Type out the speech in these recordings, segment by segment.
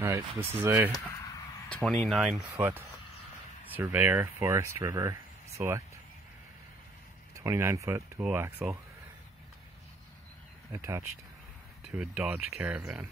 Alright, this is a 29 foot Surveyor Forest River Select. 29 foot dual axle attached to a Dodge Caravan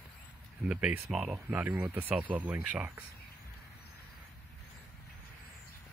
in the base model, not even with the self-leveling shocks.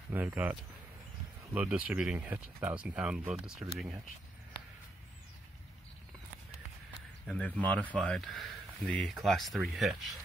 And they've got load distributing hitch, thousand pound load distributing hitch. And they've modified the class 3 hitch.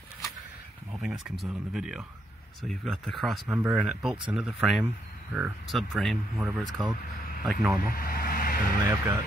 I'm hoping this comes out in the video. So you've got the cross member and it bolts into the frame or subframe, whatever it's called, like normal. And then they have got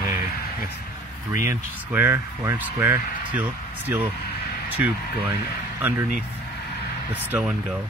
a guess three inch square, four inch square steel steel tube going underneath the stow and go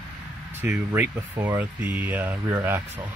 to right before the uh, rear axle.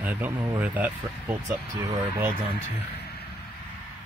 And I don't know where that bolts up to or welds onto,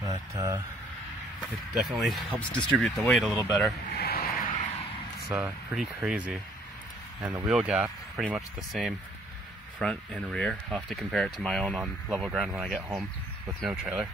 but uh, it definitely helps distribute the weight a little better. It's uh, pretty crazy. And the wheel gap, pretty much the same front and rear. I'll have to compare it to my own on level ground when I get home with no trailer.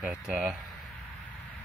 But uh,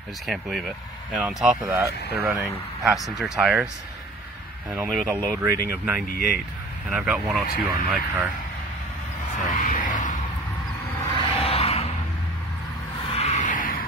I just can't believe it. And on top of that, they're running passenger tires and only with a load rating of 98. And I've got 102 on my car.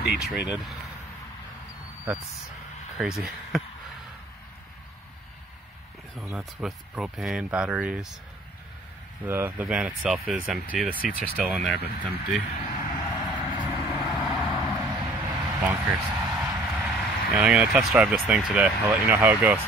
So H rated. That's crazy. so that's with propane, batteries. The the van itself is empty. The seats are still in there, but it's empty. Bonkers. And I'm gonna test drive this thing today. I'll let you know how it goes.